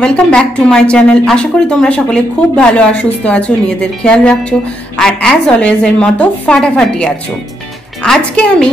Welcome back to my channel আশা করি তোমরা সকলে খুব ভালো আর সুস্থ আছো, নিজেদের খেয়াল রাখছো, আর অ্যাজ অলওয়েজ এর মতো ফাটাফাটি আছো। আজকে আমি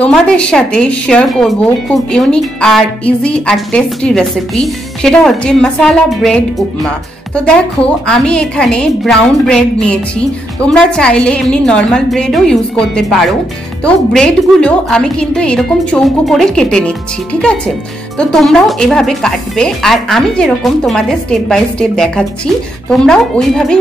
তোমাদের সাথে শেয়ার করব খুব ইউনিক আর ইজি আর টেস্টি রেসিপি সেটা হচ্ছে মশালা ব্রেড উপমা তো দেখো, আমি এখানে ব্রাউন ব্রেড নিয়েছি। তোমরা চাইলে এমনি নর্মাল ব্রেডও ইউজ করতে পারো। তো ব্রেডগুলো আমি কিন্তু এরকম চৌকো করে কেটে নিচ্ছি, ঠিক আছে? তো তোমরাও এভাবে কাটবে। আর আমি যেরকম তোমাদের স্টেপ বাই স্টেপ দেখাচ্ছি, তোমরাও ওইভাবেই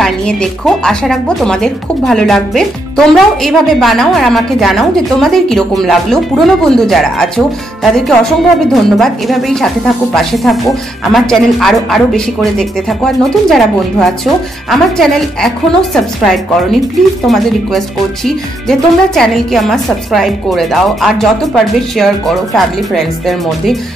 বানিয়ে দেখো। আশা রাখব তোমাদের খুব ভালো লাগবে। তোমরাও এইভাবে বানাও আর আমাকে জানাও যে তোমাদের কীরকম লাগল। পুরনো বন্ধু যারা আছো, তাদেরকে অসংখ্যভাবে ধন্যবাদ। এভাবেই সাথে থাকো, পাশে থাকো, আমার চ্যানেল আরও আরও বেশি করে দেখতে থাকো। আর নতুন যারা বন্ধু আছো, আমার চ্যানেল এখনও সাবস্ক্রাইব করনি প্লিজ তোমাদের রিকোয়েস্ট করছি যে তোমরা চ্যানেলকে আমার সাবস্ক্রাইব করে দাও আর যত পারবে শেয়ার করো ফ্যামিলি ফ্রেন্ডসদের মধ্যে।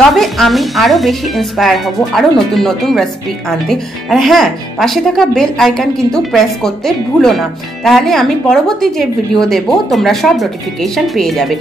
তবে আমি আরও বেশি ইন্সপায়ার হব আরও নতুন নতুন রেসিপি আনতে। আর হ্যাঁ পাশে থাকা বেল আইকন কিন্তু প্রেস করতে ভুলো না। তাহলে আমি পরবর্তী যে ভিডিও দেব, তোমরা সব নোটিফিকেশন পেয়ে যাবে।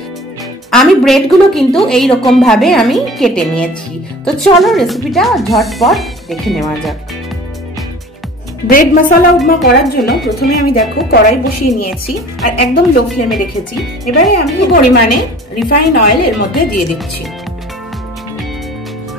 আমি ব্রেডগুলো কিন্তু এই ভাবে আমি কেটে নিয়েছি। তো চলো রেসিপিটা ঝটপট দেখে নেওয়া যাক। ব্রেড মশলা উপমা করার জন্য প্রথমে আমি দেখো কড়াই বসিয়ে নিয়েছি আর একদম লো ফ্লেমে রেখেছি। এবারে আমি পরিমাণে রিফাইন অয়েল এর মধ্যে দিয়ে দিচ্ছি।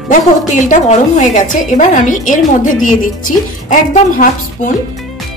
দেখো তেলটা গরম হয়ে গেছে। এবার আমি এর মধ্যে দিয়ে দিচ্ছি একদম হাফ স্পুন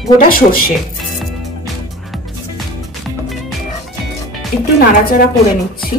গোটা সর্ষে। একটু নাড়াচাড়া করে নিচ্ছি।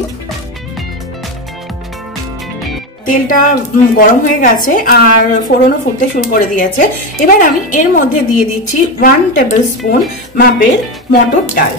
তেলটা গরম হয়ে গেছে আর ফোড়নও ফুটতে শুরু করে দিয়েছে। এবার আমি এর মধ্যে দিয়ে দিচ্ছি ওয়ান টেবিল স্পুন মাপের মটর ডাল।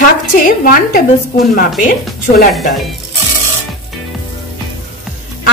থাকছে ওয়ান টেবিল স্পুন মাপের ছোলার ডাল।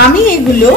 আমি এগুলো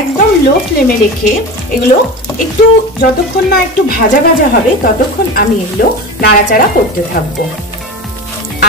একদম লো ফ্লেমে রেখে এগুলো একটু যতক্ষণ না একটু ভাজা ভাজা হবে, ততক্ষণ আমি এগুলো নাড়াচাড়া করতে থাকব।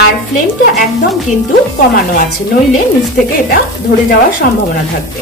আর ফ্লেমটা একদম কিন্তু কমানো আছে, নইলে নিচ থেকে এটা ধরে যাওয়ার সম্ভাবনা থাকবে।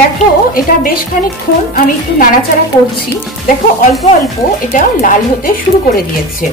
দেখো, এটা বেশ খানিক্ষণ আমি একটু নাড়াচাড়া করছি। দেখো, অল্প অল্প এটা লাল হতে শুরু করে দিয়েছে।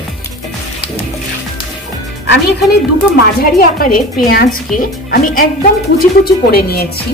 আমি এখানে দুটো মাঝারি আকারে পেঁয়াজকে আমি একদম কুচি কুচি করে নিয়েছি।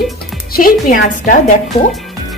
সেই পেঁয়াজটা দেখো,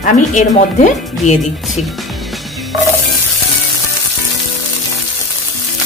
আমি এর মধ্যে দিয়ে দিচ্ছি।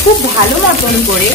খুব ভালো মতন করে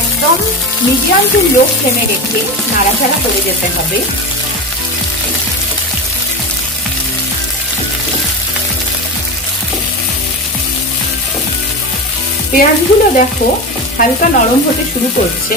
একদম মিডিয়াম টু লো ফ্লেমে রেখে নাড়াচাড়া করে যেতে হবে। পেঁয়াজগুলো দেখো হালকা নরম হতে শুরু করছে।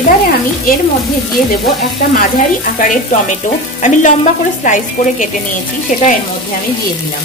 এবারে আমি এর মধ্যে দিয়ে দেব একটা মাঝারি আকারের টমেটো। আমি লম্বা করে স্লাইস করে কেটে নিয়েছি, সেটা এর মধ্যে আমি দিয়ে দিলাম।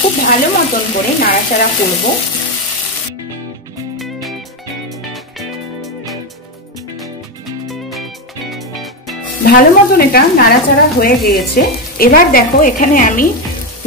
খুব ভালো মতন করে নাড়াচাড়া করব। ভালো মতন এটা নাড়াচাড়া হয়ে গিয়েছে। এবার দেখো, এখানে আমি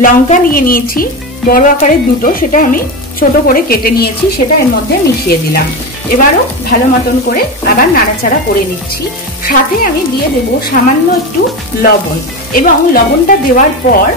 লঙ্কা নিয়ে নিয়েছি। বড় আকারের দুটো, সেটা আমি ছোট করে কেটে নিয়েছি, সেটা এর মধ্যে মিশিয়ে দিলাম। এবারও ভালো মতন করে আবার নাড়াচাড়া করে নিচ্ছি। সাথে আমি দিয়ে দেব সামান্য একটু লবণ এবং লবণটা দেওয়ার পর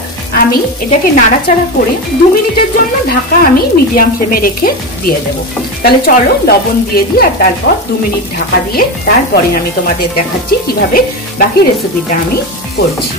আমি এটাকে নাড়াচাড়া করে দু মিনিটের জন্য ঢাকা আমি মিডিয়াম ফ্লেমে রেখে দিয়ে দেবো। তাহলে চলো লবণ দিয়ে দিই আর তারপর দু মিনিট ঢাকা দিয়ে তারপরে আমি তোমাদের দেখাচ্ছি কীভাবে বাকি রেসিপিটা আমি করছি।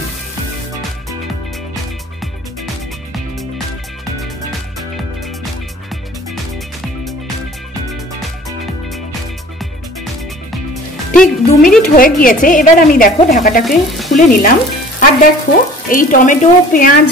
ঠিক দু মিনিট হয়ে গিয়েছে, এবার আমি দেখো ঢাকাটাকে খুলে নিলাম। আর দেখো, এই টমেটো, পেঁয়াজ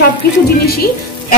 সবকিছু জিনিসই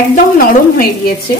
একদম নরম হয়ে গিয়েছে।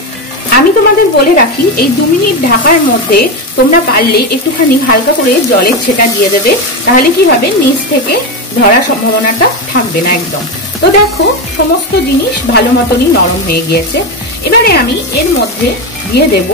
আমি তোমাদের বলে রাখি, এই দু মিনিট ঢাকার মধ্যে তোমরা পারলে একটুখানি হালকা করে জলের ছেটা দিয়ে দেবে, তাহলে কি হবে, নিচ থেকে ধরার সম্ভাবনাটা থাকবে না একদম। তো দেখো, সমস্ত জিনিস ভালো মতনই নরম হয়ে গিয়েছে। এবারে আমি এর মধ্যে দিয়ে দেব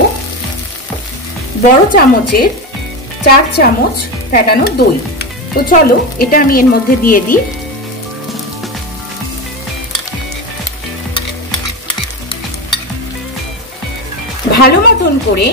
বড় চামচের চার চামচ ফেটানো দই। তো চলো, এটা আমি এর মধ্যে দিয়ে দিই। ভালো মতন করে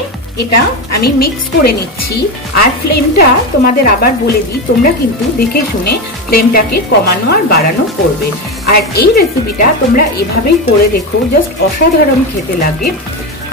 এটা আমি মিক্স করে নিচ্ছি। আর ফ্লেমটা তোমাদের আবার বলে দিই, তোমরা কিন্তু দেখে শুনে ফ্লেমটাকে কমানো আর বাড়ানো করবে। আর এই রেসিপিটা তোমরা এভাবেই করে দেখো জাস্ট অসাধারণ খেতে লাগে।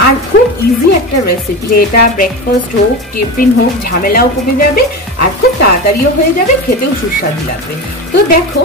আর খুব ইজি একটা রেসিপি যে এটা ব্রেকফাস্ট হোক টিফিন হোক, ঝামেলাও কমে যাবে আর খুব তাড়াতাড়িও হয়ে যাবে, খেতেও সুস্বাদু লাগবে। তো দেখো,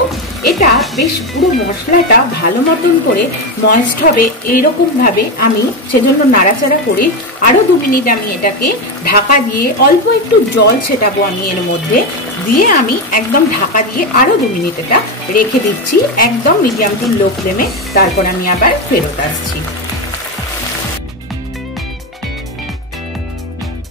এটা বেশ পুরো মশলাটা ভালো মতন করে ময়েস্ট হবে এইরকম ভাবে আমি সেজন্য নাড়াচাড়া করে আরও দু মিনিট আমি এটাকে ঢাকা দিয়ে অল্প একটু জল ছেটাবো আমি এর মধ্যে। দিয়ে আমি একদম ঢাকা দিয়ে আরও দু মিনিট এটা রেখে দিচ্ছি, একদম মিডিয়াম টু লো ফ্লেমে তারপর আমি আবার ফেরত আসছি।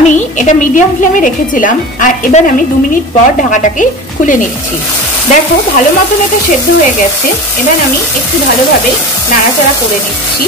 আমি এটা মিডিয়াম ফ্লেমে রেখেছিলাম, আর এবার আমি দু মিনিট পর ঢাকাটাকে খুলে নিচ্ছি। দেখো, ভালো মতন এটা সেদ্ধ হয়ে গেছে। এবার আমি একটু ভালোভাবে নাড়াচাড়া করে নিচ্ছি।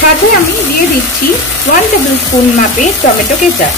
সাথে আমি দিয়ে দিচ্ছি ওয়ান টেবিল স্পুন মাপে টমেটো কেচাপ।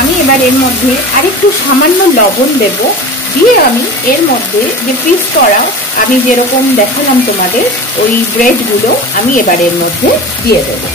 আমি এবার এর মধ্যে আরেকটু সামান্য লবণ দেব। দিয়ে আমি এর মধ্যে যে পিস করা আমি যেরকম দেখালাম তোমাদের, ওই ব্রেডগুলো আমি এবার এর মধ্যে দিয়ে দেবো।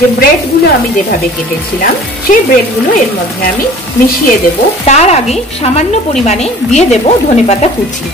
যে ব্রেডগুলো আমি যেভাবে কেটেছিলাম, সেই ব্রেডগুলো এর মধ্যে আমি মিশিয়ে দেব। তার আগে সামান্য পরিমাণে দিয়ে দেব ধনেপাতা কুচি।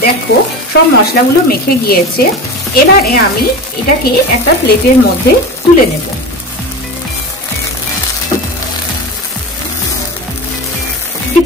দেখো, সব মশলাগুলো মেখে গিয়েছে। এবারে আমি এটাকে একটা প্লেটের মধ্যে তুলে নেব।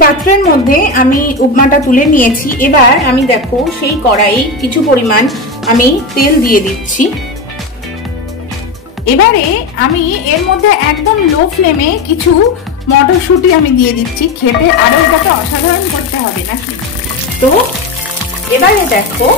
পাত্রের মধ্যে আমি উপমাটা তুলে নিয়েছি। এবার আমি দেখো, সেই কড়াই কিছু পরিমাণ আমি তেল দিয়ে দিচ্ছি। এবারে আমি এর মধ্যে একদম লো ফ্লেমে কিছু মটরশুঁটি আমি দিয়ে দিচ্ছি। খেতে আরও এটাকে অসাধারণ করতে হবে নাকি? তো এবারে দেখো,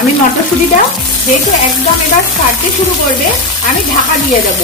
আমি মটরশুঁটিটা যেহেতু একদম এবার কাটতে শুরু করবে। আমি ঢাকা দিয়ে দেব।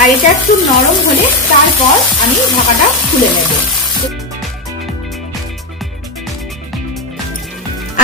আর এটা একটু নরম হলে তারপর আমি ঢাকাটা খুলে নেব।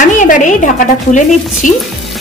আমি এবারে ঢাকাটা খুলে নিচ্ছি।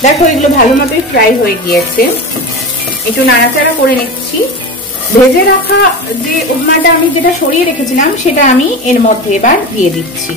দেখো, এগুলো ভালো মতোই ফ্রাই হয়ে গিয়েছে। একটু নাড়াচাড়া করে নিচ্ছি। ভেজে রাখা যে উপমাটা আমি যেটা সরিয়ে রেখেছিলাম, সেটা আমি এর মধ্যে এবার দিয়ে দিচ্ছি।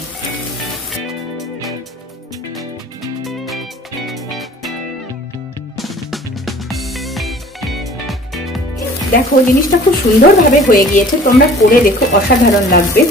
দেখো, জিনিসটা খুব সুন্দরভাবে হয়ে গিয়েছে। তোমরা করে দেখো, অসাধারণ লাগবে।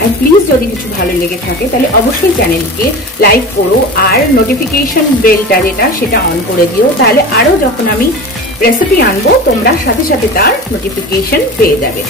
আর প্লিজ যদি কিছু ভালো লেগে থাকে, তাহলে অবশ্যই চ্যানেলকে লাইক করো আর নোটিফিকেশন বেলটা যেটা, সেটা অন করে দিও। তাহলে আরও যখন আমি রেসিপি আনব, তোমরা সাথে সাথে তার নোটিফিকেশন পেয়ে যাবে।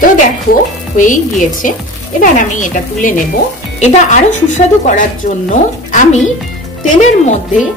তো দেখো, হয়েই গিয়েছে। এবার আমি এটা তুলে নেব। এটা আরও সুস্বাদু করার জন্য আমি তেলের মধ্যে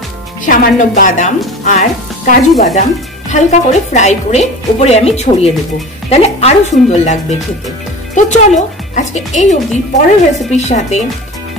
সামান্য বাদাম আর কাজু বাদাম হালকা করে ফ্রাই করে উপরে আমি ছড়িয়ে দেবো। তাহলে আরও সুন্দর লাগবে খেতে। তো চলো, আজকে এই অবধি পরের রেসিপির সাথে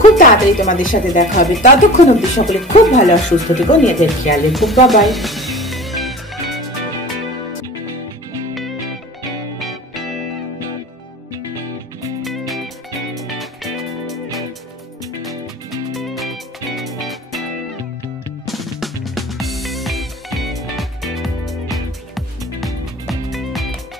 খুব তাড়াতাড়ি তোমাদের সাথে দেখা হবে। ততক্ষণ অবধি সকলে খুব ভালো আর সুস্থ থেকো, নিজেদের খেয়াল রেখো বাই